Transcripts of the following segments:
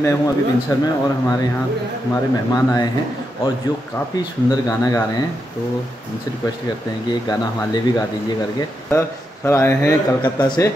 मैं हूँ अभी बिनसर में और हमारे यहाँ हमारे मेहमान आए हैं और जो काफ़ी सुंदर गाना गा रहे हैं तो उनसे रिक्वेस्ट करते हैं कि एक गाना हमारे लिए भी गा दीजिए करके। सर सर आए हैं कलकत्ता से।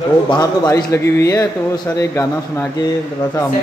तो बाहर तो बारिश लगी हुई है तो सर एक गाना सुना के लगा था हम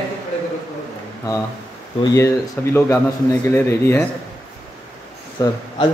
हाँ तो ये सभी लोग गाना सुनने के लिए रेडी हैं। सर, आज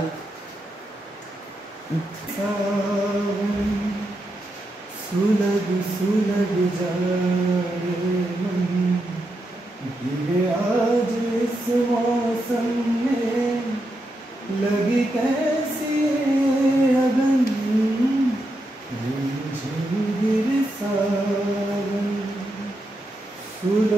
सुलग सुलग जाए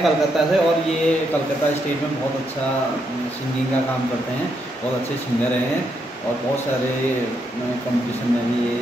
हैं कलकत्ता से और ये कलकत्ता स्टेट में बहुत अच्छा सिंगिंग का काम करते हैं बहुत अच्छे सिंगर हैं और बहुत सारे कंपटीशन में भी ये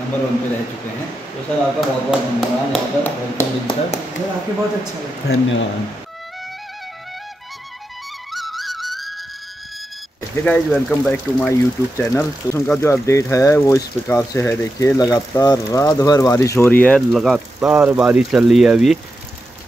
नंबर वन पे रह चुके हैं। तो सर आपका बहुत बहुत धन्यवाद यहाँ पर वेलकम दिन सर सर आपके बहुत अच्छा लगा। धन्यवाद। Guys welcome back to my YouTube channel तो उनका जो अपडेट है वो इस प्रकार से है देखिए लगातार रात भर बारिश हो रही है लगातार बारिश चल रही है अभी।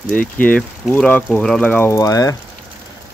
देखिए, पूरा कोहरा लगा हुआ है।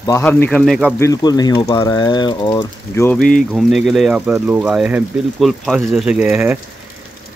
बाहर निकलने का बिल्कुल नहीं हो पा रहा है और जो भी घूमने के लिए यहाँ पर लोग आए हैं, बिल्कुल फंस जैसे गए हैं।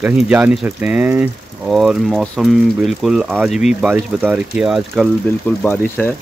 कहीं जा नहीं सकते हैं और मौसम बिल्कुल आज भी बारिश बता रखी है। आज कल बिल्कुल बारिश है।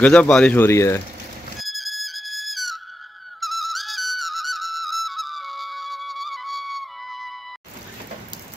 गजब बारिश हो रही है।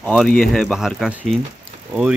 और ये है बाहर का सीन। और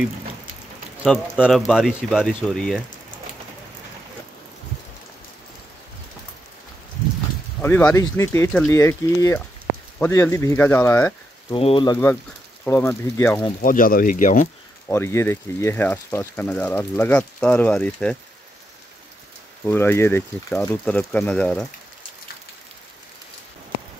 सब तरफ़ बारिश ही बारिश हो रही है। अभी बारिश इतनी तेज़ चल रही है कि बहुत ही जल्दी भीगा जा रहा है तो लगभग थोड़ा मैं भीग गया हूँ, बहुत ज़्यादा भीग गया हूँ। और ये देखिए, ये है आसपास का नज़ारा, लगातार बारिश है। पूरा ये देखिए, चारों तरफ़ का नज़ारा।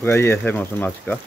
पूरा ये है मौसम आज का।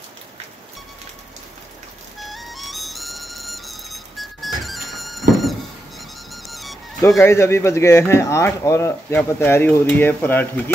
तो गाइज़ अभी बज गए हैं आठ और यहाँ पर तैयारी हो रही है पराठे की।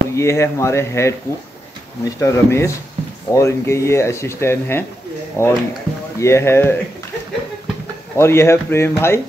तो ये है हमारे हेड कुक मिस्टर रमेश, और इनके ये असिस्टेंट हैं। और ये है, और ये है प्रेम भाई।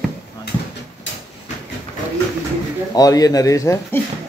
और ये नरेश है।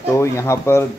तो यहाँ पर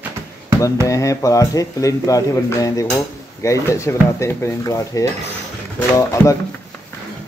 बन रहे हैं पराठे प्लेन पराठे बन रहे हैं, देखो। गाइस ऐसे बनाते हैं प्लेन पराठे। थोड़ा अलग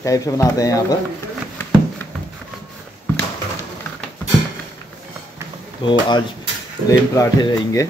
टाइप से बनाते हैं यहाँ पर। तो आज प्लेन पराठे रहेंगे।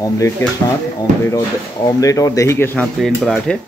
ऑमलेट के साथ ऑमलेट और ऑमलेट और दही के साथ प्लेन पराठे।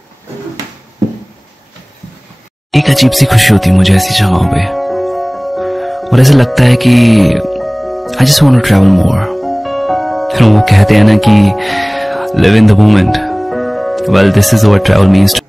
एक अजीब सी खुशी होती है मुझे ऐसी जगहों पे। और ऐसा लगता है कि I just want to travel more वो कहते हैं ना कि live in the moment well this is what travel means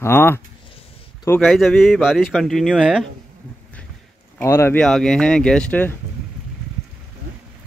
हाँ। तो गाइज़ अभी बारिश कंटिन्यू है। और अभी आ गए हैं गेस्ट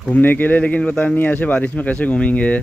घूमने के लिए लेकिन पता नहीं ऐसे बारिश में कैसे घूमेंगे।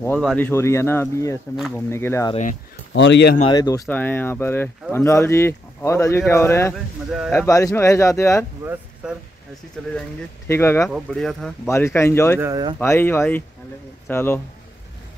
बहुत बारिश हो रही है ना अभी ऐसे में घूमने के लिए आ रहे हैं। और ये हमारे दोस्त आए हैं यहाँ पर। अनुराल जी और दाजू क्या हो रहे हैं? यार बारिश में कैसे जाते हो यार? बस सर ऐसे ही चले जाएँगे। ठीक लगा? बहुत बढ़िया था। बारिश का एंजॉय भाई भाई। चलो।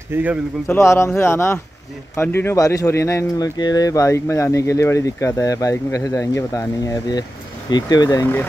ठीक है बिल्कुल चलो आराम से जाना। कंटिन्यू बारिश हो रही है ना इन लोग के लिए बाइक में जाने के लिए बड़ी दिक्कत है। बाइक में कैसे जाएँगे पता नहीं है, अब ये भीगते हुए जाएँगे।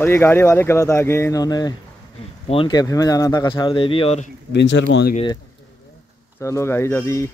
और ये गाड़ी वाले गलत आ गए, इन्होंने मोहन कैफ़े में जाना था कसार देवी और बिनसर पहुँच गए। चलो गाइज़ अभी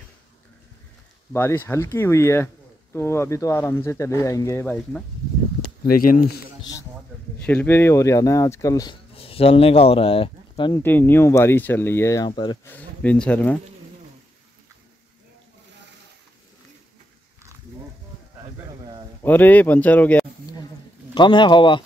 बारिश हल्की हुई है तो अभी तो आराम से चले जाएँगे बाइक में। लेकिन शिल्पी हो रहा ना, आजकल चलने का हो रहा है। कंटिन्यू बारिश चल रही है यहाँ पर बिनसर में। अरे पंचर हो गया। कम है हवा।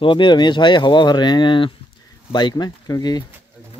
तो अभी रमेश भाई हवा भर रहे हैं बाइक में क्योंकि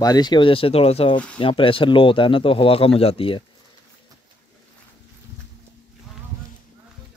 बारिश की वजह से थोड़ा सा यहाँ प्रेशर लो होता है ना तो हवा कम हो जाती है।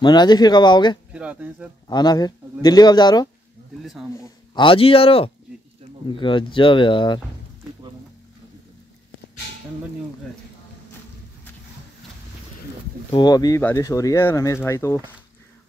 मनाजी फिर कब आओगे? फिर आते हैं सर। आना फिर। दिल्ली कब जा रहे हो? दिल्ली शाम को। आज ही जा रहे हो? गजब यार। तो अभी बारिश हो रही है, रमेश भाई तो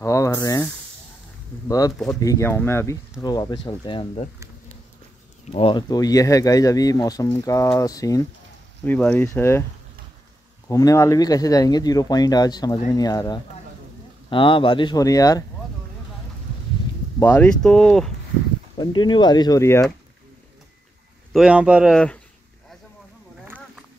हवा भर रहे हैं। बस बहुत भीग गया हूँ मैं अभी तो वापस चलते हैं अंदर। और तो ये है गाइज़ अभी मौसम का सीन अभी बारिश है। घूमने वाले भी कैसे जाएँगे? ज़ीरो पॉइंट आज समझ में नहीं आ रहा। हाँ बारिश हो रही है यार। बारिश तो कंटिन्यू बारिश हो रही है यार। तो यहाँ पर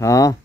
हाँ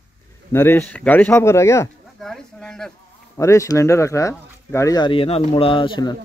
नरेश, गाड़ी साफ़ कर रहा है क्या? गाड़ी सिलेंडर। अरे सिलेंडर रख रहा है। गाड़ी जा रही है ना अल्मोड़ा सिलेंडर।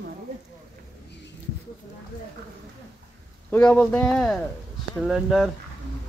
तो क्या बोलते हैं सिलेंडर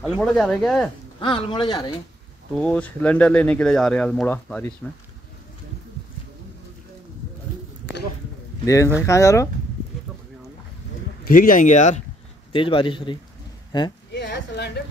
अल्मोड़ा जा रहे हैं क्या? हाँ अल्मोड़ा जा रहे हैं। तो सिलेंडर लेने के लिए जा रहे हैं अल्मोड़ा बारिश में। देवेंद्र भाई कहाँ जा रहे हो? भीग जाएँगे यार। तेज बारिश हो रही है। ये है सिलेंडर।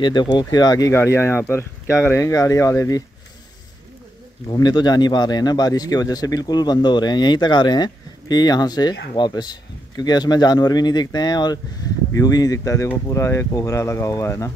ये देखो फिर आगे गाड़ियाँ यहाँ पर। क्या करेंगे गाड़ी वाले भी? घूमने तो जा नहीं पा रहे हैं ना, बारिश की वजह से बिल्कुल बंद हो रहे हैं, यहीं तक आ रहे हैं, फिर यहाँ से वापस। क्योंकि इसमें जानवर भी नहीं दिखते हैं और व्यू भी नहीं दिखता, देखो पूरा ये कोहरा लगा हुआ है ना।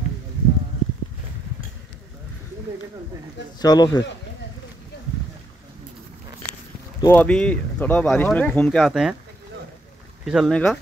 चलो फिर। तो अभी थोड़ा बारिश में घूम के आते हैं, फिसलने का।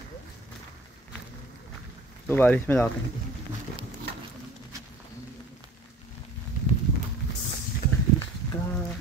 तो बारिश में जाते हैं।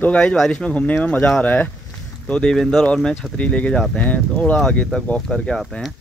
तो गाइज़ बारिश में घूमने में मज़ा आ रहा है। तो देवेंद्र और मैं छतरी लेके जाते हैं थोड़ा आगे तक वॉक करके आते हैं।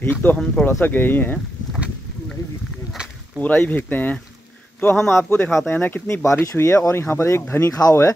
भीग तो हम थोड़ा सा गए ही हैं। पूरा ही भीगते हैं। तो हम आपको दिखाते हैं ना कितनी बारिश हुई है और यहाँ पर एक धनी खाओ है।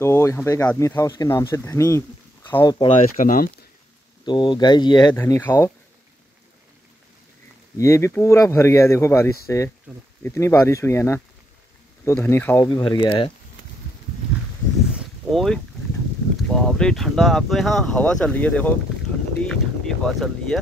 तो यहाँ पर एक आदमी था उसके नाम से धनी खाओ पड़ा है इसका नाम। तो गाइज़ ये है धनी खाओ। ये भी पूरा भर गया है देखो बारिश से। इतनी बारिश हुई है ना तो धनी खाओ भी भर गया है। ओए, बाप रे, ठंडा। अब तो यहाँ हवा चल रही है, देखो। ठंडी ठंडी हवा चल रही है।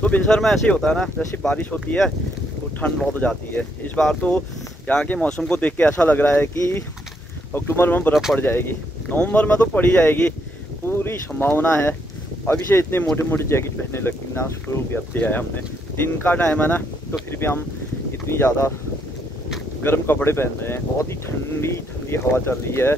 तो बिनसर में ऐसे ही होता है ना, जैसे बारिश होती है तो ठंड बहुत हो जाती है। इस बार तो यहाँ के मौसम को देख के ऐसा लग रहा है कि अक्टूबर में बर्फ़ पड़ जाएगी। नवंबर में तो पड़ी जाएगी। पूरी संभावना है। अभी से इतने मोटे मोटे जैकेट पहनने लगी ना, शुरू आए हमने। दिन का टाइम है ना तो फिर भी हम इतनी ज़्यादा गर्म कपड़े पहन रहे हैं। बहुत ही ठंडी ठंडी हवा चल रही है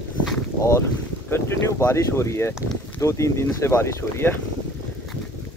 और कंटिन्यू बारिश हो रही है। दो तीन दिन से बारिश हो रही है।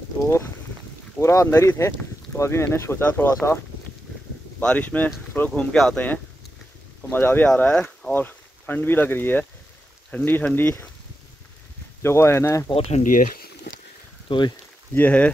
तो पूरा अंदर ही थे। तो अभी मैंने सोचा थोड़ा सा बारिश में थोड़ा घूम के आते हैं। तो मज़ा भी आ रहा है और ठंड भी लग रही है। ठंडी ठंडी जगह है ना, बहुत ठंडी है। तो ये है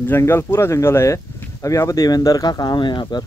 जंगल, पूरा जंगल है। अब यहाँ पर देवेंद्र का काम है यहाँ पर।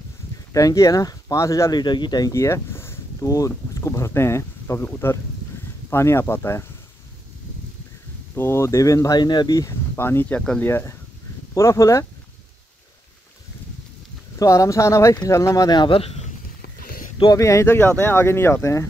टैंकी है ना, पाँच हज़ार लीटर की टैंकी है तो उसको भरते हैं तब तो उधर पानी आ पाता है। तो देवेंद्र भाई ने अभी पानी चेक कर लिया है। पूरा फुल है? तो आराम से आना भाई फिसलना मत यहाँ पर। तो अभी यहीं तक जाते हैं, आगे नहीं जाते हैं,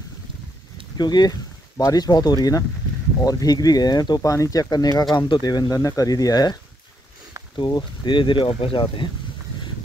क्योंकि बारिश बहुत हो रही है ना, और भीग भी गए हैं तो पानी चेक करने का काम तो देवेंद्र ने कर ही दिया है। तो धीरे धीरे वापस जाते हैं।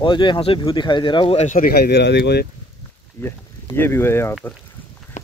और जो यहाँ से व्यू दिखाई दे रहा है, वो ऐसा दिखाई दे रहा है, देखो ये। ये ये व्यू है यहाँ पर।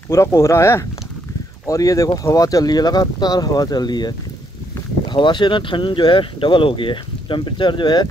पूरा कोहरा है और ये देखो हवा चल रही है, लगातार हवा चल रही है। हवा से ना ठंड जो है डबल हो गई है। टेम्परेचर जो है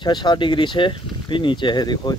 छः सात डिग्री से भी नीचे है, देखो।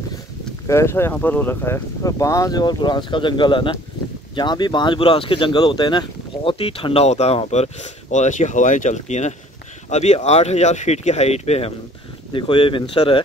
कैसा यहाँ पर हो रखा है। तो बाँझ और बुरांस का जंगल है ना। जहाँ भी बाँझ बुरांस के जंगल होते हैं ना, बहुत ही ठंडा होता है वहाँ पर। और ऐसी हवाएँ चलती हैं ना। अभी आठ हज़ार फीट की हाइट पे है हम। देखो ये विंसर है।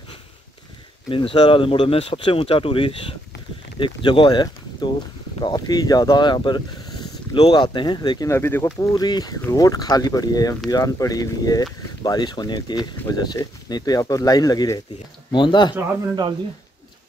मिनसर अल्मोड़ा में सबसे ऊँचा टूरिस्ट एक जगह है तो काफ़ी ज़्यादा यहाँ पर लोग आते हैं लेकिन अभी देखो पूरी रोड खाली पड़ी है वीरान पड़ी हुई है बारिश होने की वजह से नहीं तो यहाँ पर लाइन लगी रहती है। मोहनदा चार मिनट डाल दिए।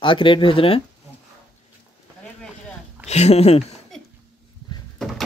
आप क्रेट भेज रहे हैं?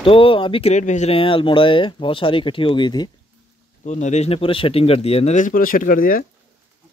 तो अभी क्रेट भेज रहे हैं अल्मोड़ा है बहुत सारी इकट्ठी हो गई थी तो नरेश ने पूरा सेटिंग कर दिया है। नरेश पूरा सेट कर दिया है?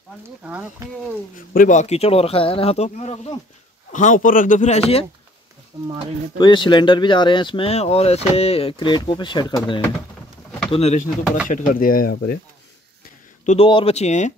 पूरी बात कीचड़ हो रखा है यहाँ तो। हाँ ऊपर रख दो फिर ऐसी है। तो ये सिलेंडर भी जा रहे हैं इसमें और ऐसे क्रेट को पे सेट कर रहे हैं। तो नरेश ने तो पूरा सेट कर दिया है यहाँ पर ये। तो दो और बचे हैं।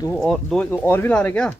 दो और दो और भी ला रहे क्या?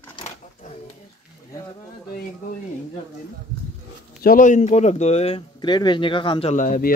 चलो इनको रख दो ये। क्रेट भेजने का काम चल रहा है अभी।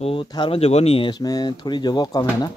तो थार में जगह नहीं है इसमें। थोड़ी जगह कम है ना।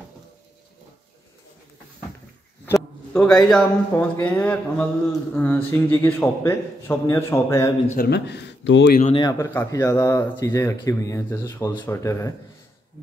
तो गाइज़ हम पहुँच गए हैं कमल सिंह जी की शॉप पे। शॉप नियर शॉप है यार बिनसर में। तो इन्होंने यहाँ पर काफ़ी ज़्यादा चीज़ें रखी हुई हैं जैसे शॉल स्वेटर है।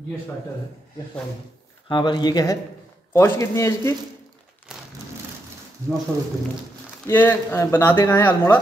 ये स्वेटर है ये शॉल हाँ पर ये क्या है? कॉस्ट कितनी है इसकी? नौ सौ रुपये ये बनाते कहाँ हैं? अल्मोड़ा?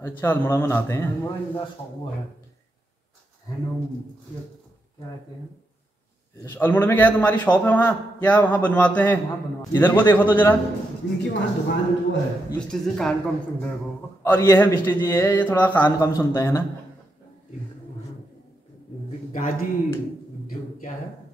अच्छा अल्मोड़ा बनाते हैं। हमारा इनका शॉप वो है। हैंडलूम क्या कहते हैं? अल्मोड़ा में क्या है? तुम्हारी शॉप है वहाँ? या वहाँ बनवाते हैं? वहाँ इधर को देखो तो जरा। इनकी वहाँ दुकान वो है। से कान कम सुंदर को और ये है बिस्टी जी है ये थोड़ा कान कम सुनते हैं ना। गाजी उद्योग क्या है?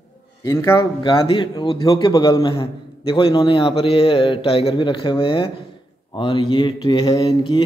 इनका गांधी उद्योग के बगल में है। देखो इन्होंने यहाँ पर ये टाइगर भी रखे हुए हैं। और ये ट्रे है इनकी।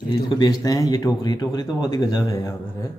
ये इसको बेचते हैं ये टोकरी। टोकरी तो बहुत ही गजब है यहाँ पर है।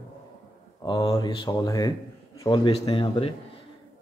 और ये शॉल है। शॉल बेचते हैं यहाँ पर।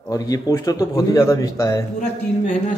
और ये पोस्टर तो बहुत ही ज़्यादा बेचता है। पूरा तीन महीना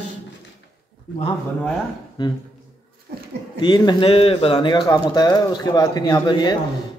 वहाँ बनवाया। हम्म। तीन महीने बनाने का काम होता है उसके बाद फिर यहाँ पर ये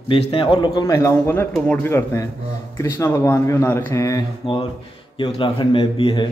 बेचते हैं। और लोकल महिलाओं को ना प्रमोट भी करते हैं। कृष्णा भगवान भी बना रखे हैं और ये उत्तराखंड में भी है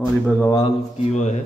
और ये बगवाल की वो है।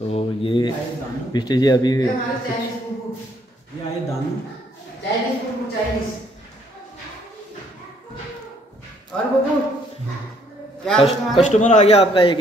तो ये पिछले जी अभी ये आए दानू चाइनीज़ फ़ूड चाइनीज़ और बबू क्या है कस्ट- तुम्हारे? कस्टमर आ गया आपका एक।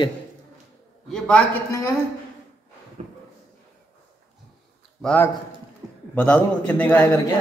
ये बाग कितने का है? बाग। बता दो कितने का है करके।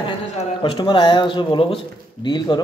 कस्टमर आया है उसको बोलो कुछ। डील करो।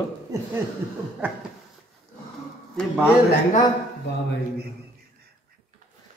ये बाग लहंगा? वाह भाई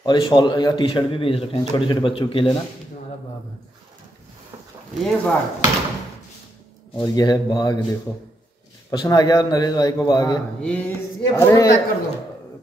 और ये शॉल या टी शर्ट भी बेच रखे हैं छोटे छोटे बच्चों के लिए ना। ये बाग। और ये है बाग देखो। पसंद आ गया नरेश भाई को आ है हाँ, ये ये अरे पैक कर दो।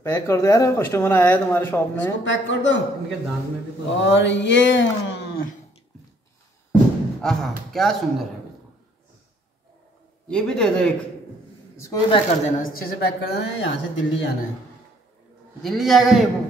पैक कर दो यार कस्टमर आया है तुम्हारे शॉप में। इसको पैक कर दो। इनके दांत में भी और ये हम्म, आहा क्या सुंदर है। ये भी दे दो एक। इसको भी पैक कर देना अच्छे से पैक कर देना यहाँ से दिल्ली जाना है। दिल्ली जाएगा ये वो।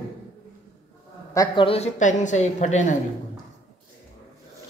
पैक कर दो इसकी पैकिंग सही फटे ना बिल्कुल।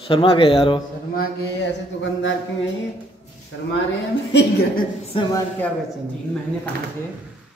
शर्मा गए यार वो। शर्मा के ऐसे दुकानदार क्यों है ये? शर्मा रहे हैं नहीं क्या बचेंगे? तीन महीने कहाँ से?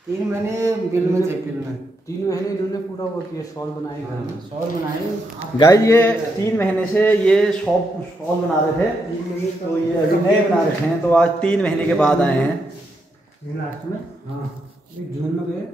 तीन महीने बिल में थे बिल में। तीन महीने इन्होंने पूरा वो किया शॉल बनाए घर में। सॉल बनाए गाइस ये तीन महीने से ये शॉप शॉल बना रहे थे। तो ये अभी नए बना रहे हैं तो आज तीन महीने के बाद आए हैं। लास्ट में? हाँ। जून में गए।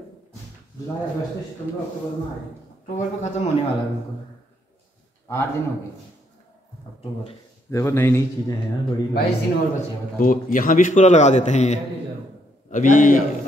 जुलाई अगस्त सितंबर अक्टूबर में आए। अक्टूबर को खत्म होने वाला है बिल्कुल। आठ दिन हो गए। अक्टूबर। देखो नई नई चीज़ें हैं यार बड़ी बाईस दिन और बचे हैं, तो यहाँ भी पूरा लगा देते हैं। ये अभी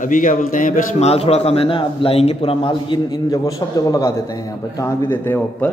अभी क्या बोलते हैं बस माल थोड़ा कम है ना अब लाएँगे पूरा माल इन इन जगहों सब जगह लगा देते हैं यहाँ पर टाँग भी देते हैं ऊपर।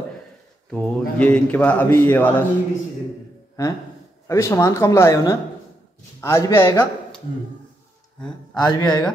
तो ये इनके बाद अभी ये वाला हैं? अभी सामान कम लाए हो ना? आज भी आएगा? हैं? आज भी आएगा?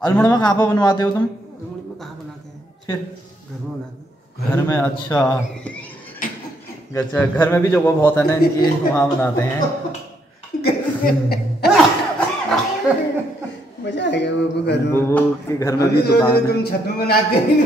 अल्मोड़ा में कहाँ पर बनवाते हो तुम? डुमरी में कहाँ बनाते हैं? फिर? घर में घर में अच्छा। अच्छा घर में भी जगह बहुत है ना इनकी वहाँ बनाते हैं। मज़ा आएगा घर में। के घर में भी दुकान है। तुम छत में बनाते हैं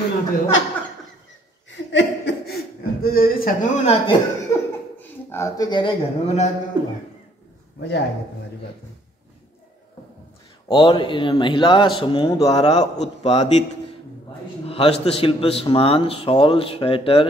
बनाते हो। तो जैसे छत में बनाते हैं। आप तो कह रहे हैं घर में बनाते हो। मज़ा आएगा तुम्हारी बात में और महिला समूह द्वारा उत्पादित हस्तशिल्प सामान शॉल स्वेटर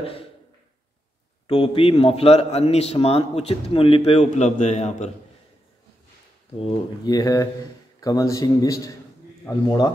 टोपी, मफलर, अन्य सामान उचित मूल्य पे उपलब्ध है यहाँ पर। तो ये है कमल सिंह बिस्ट, अल्मोड़ा।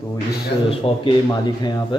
तो इस शॉप के मालिक हैं यहाँ पर।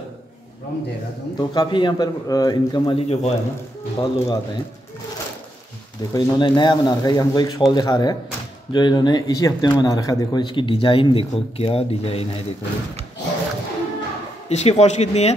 तो काफ़ी यहाँ पर इनकम वाली जो है ना, बहुत लोग आते हैं। देखो, इन्होंने नया बना रखा है। हमको एक शॉल दिखा रहे हैं, जो इन्होंने इसी हफ़्ते में बना रखा है। देखो, इसकी डिज़ाइन देखो, क्या डिज़ाइन है, देखो। इसकी कॉस्ट कितनी है?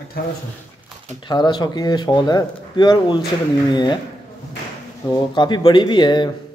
अठारह सौ। अट्ठारह सौ की ये शॉल है प्योर ऊल से बनी हुई है। तो काफ़ी बड़ी भी है।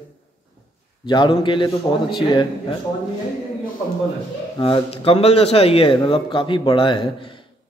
झाड़ू के लिए तो बहुत अच्छी है। ये है ये ये कंबल है। हाँ, कंबल जैसा ही है मतलब काफ़ी बड़ा है।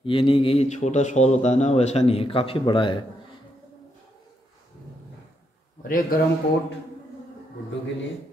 ये नहीं कि छोटा शॉल होता है ना वैसा नहीं है काफ़ी बड़ा है। और एक गर्म कोट। गुड्डू के लिए।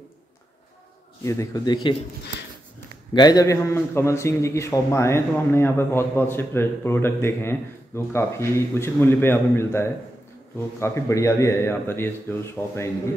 ये देखो देखिए। गाय जब हम कमल सिंह जी की शॉप में आए हैं तो हमने यहाँ पर बहुत बहुत से प्रोडक्ट देखे हैं, जो काफ़ी उचित मूल्य पे यहाँ पर मिलता है। तो काफ़ी बढ़िया भी है यहाँ पर ये जो शॉप है इनकी।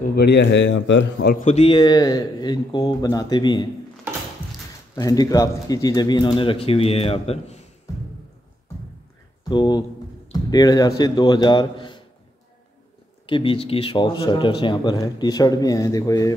तो बढ़िया है यहाँ पर। और ख़ुद ही ये, इनको बनाते भी हैं। हैंडीक्राफ्ट की चीज़ें भी इन्होंने रखी हुई है यहाँ पर। तो डेढ़ हज़ार से दो हज़ार के बीच की शॉप स्वेटर्स यहाँ पर है। टी शर्ट भी हैं, देखो ये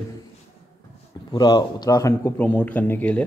पूरा उत्तराखंड को प्रमोट करने के लिए।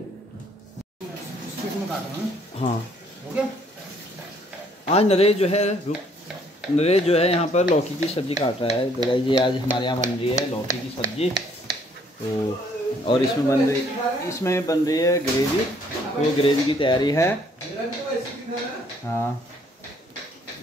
हाँ। आज नरेश जो है नरेश जो है यहाँ पर लौकी की सब्ज़ी काट रहा है। तो ये आज हमारे यहाँ बन रही है लौकी की सब्ज़ी। तो और इसमें बन रही, इसमें बन रही है ग्रेवी तो ग्रेवी की तैयारी है। हाँ।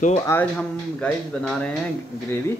तो आज हम गाइस बना रहे हैं ग्रेवी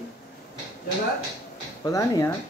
पता नहीं यार।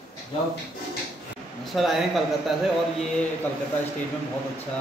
सर आए हैं कलकत्ता से और ये कलकत्ता स्टेट में बहुत अच्छा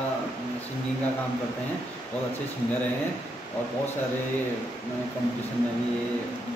सिंगिंग का काम करते हैं बहुत अच्छे सिंगर हैं और बहुत सारे कंपटीशन में भी ये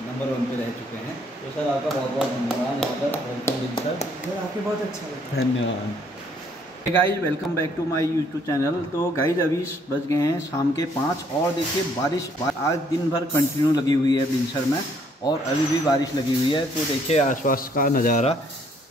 नंबर वन पे रह चुके हैं। तो सर आपका बहुत बहुत धन्यवाद यहाँ पर वेलकम दिन सर। सर आपके बहुत अच्छा लगा धन्यवाद। Guys welcome back to my YouTube channel तो गाइज़ अभी बज गए हैं शाम के पाँच और देखिए बारिश आज दिन भर कंटिन्यू लगी हुई है बिनसर में और अभी भी बारिश लगी हुई है। तो देखिए आसपास का नज़ारा।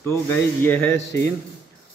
तो गई ये है सीन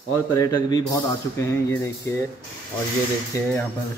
और पर्यटक भी बहुत आ चुके हैं, ये देखिए। और ये देखिए, यहाँ पर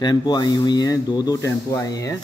टेंपो आई हुई हैं दो दो टेंपो आई हैं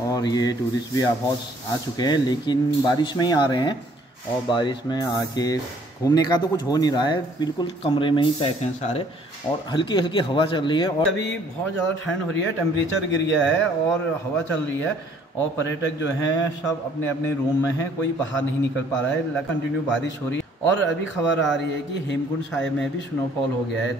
और ये टूरिस्ट भी बहुत आ चुके हैं, लेकिन बारिश में ही आ रहे हैं और बारिश में आके घूमने का तो कुछ हो नहीं रहा है, बिल्कुल कमरे में ही पैक हैं सारे और हल्की हल्की हवा चल रही है और अभी बहुत ज़्यादा ठंड हो रही है टेम्परेचर गिर गया है और हवा चल रही है। और पर्यटक जो हैं, सब अपने अपने रूम में हैं, कोई बाहर नहीं निकल पा रहा है। कंटिन्यू बारिश हो रही है। और अभी खबर आ रही है कि हेमकुंड साहिब में भी स्नोफॉल हो गया है।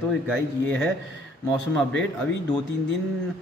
तो गाइज़ ये है मौसम अपडेट अभी दो तीन दिन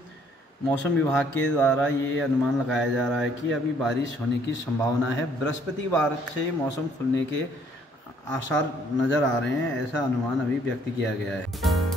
मौसम विभाग के द्वारा ये अनुमान लगाया जा रहा है कि अभी बारिश होने की संभावना है। बृहस्पतिवार से मौसम खुलने के आसार नज़र आ रहे हैं, ऐसा अनुमान अभी व्यक्त किया गया है।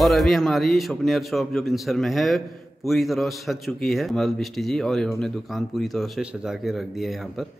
और अभी हमारी शोपनियर शॉप जो बिनसर में है, पूरी तरह सज चुकी है। कमल बिष्टी जी और इन्होंने दुकान पूरी तरह से सजा के रख दिया है यहाँ पर।